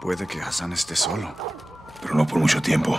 Puede que Hassan esté solo. Pero no por mucho tiempo.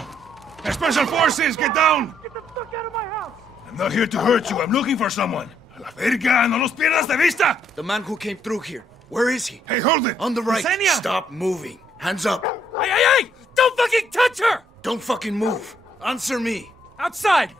Special Forces, get down! Get the fuck out of my house! I'm not here to hurt you. I'm looking for someone. A la verga, no los pierdas de vista! The man who came through here. Where is he? Hey, hold it! On the right. Yesenia! Stop moving. Hands up. Hey, hey, hey! Don't fucking touch her! Don't fucking move. Answer me. Outside!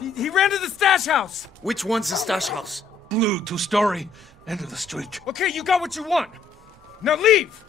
He, he ran to the stash house! Which one's the stash house? Blue, two-story. End of the street. Okay, you got what you want. Now leave!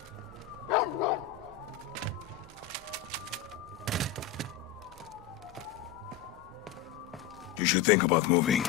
You should think about moving.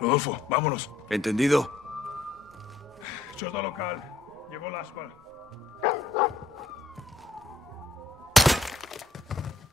Rodolfo, vámonos. ¿Entendido? Chota local. Llegó el aspa.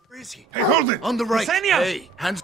Where is he? Hey, hold it! On the right. Yesenia! Hey, hands.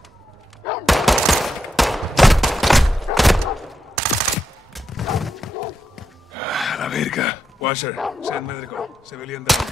Washer, send medical. Civilian down.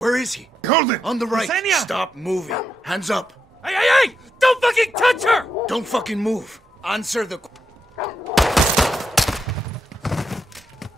Where is he? Hold it! On the right. Yesenia! Stop moving. Hands up. Hey, hey, hey! Don't fucking touch her! Don't fucking move. Answer the.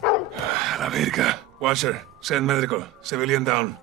A la verga. Washer, send medical. Civilian down.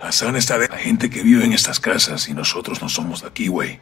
Hassan está de... La gente que vive en estas casas y nosotros no somos de aquí, güey.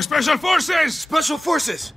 Special Forces! Special forces.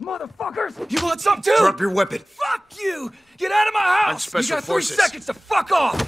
Motherfuckers! You want some too? Drop your weapon. Fuck you! Get out of my house! On special you got forces. three seconds to fuck off!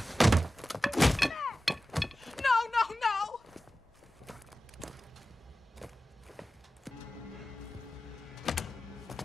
No, no,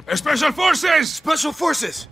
no! Special Forces! Special forces.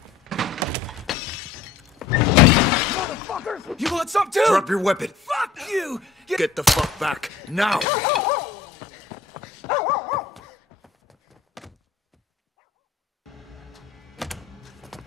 You want some too? Drop your weapon. Fuck you! Get Get the fuck back now.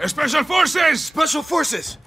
Special Forces! Special forces.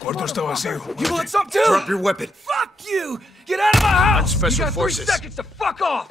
Cuarto está vacío. You want some too? Drop your weapon. Fuck you! Get out of my house! special you got forces. three seconds to fuck off!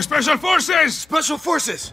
Special Forces! Special forces.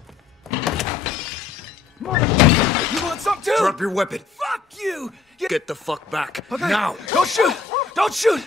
You want some too? Drop your weapon. Fuck you! Get, Get the fuck back Okay. now. Don't shoot! Don't shoot!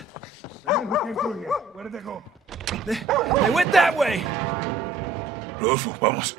Where did they go? They went that way! Rodolfo, vamos.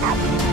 No!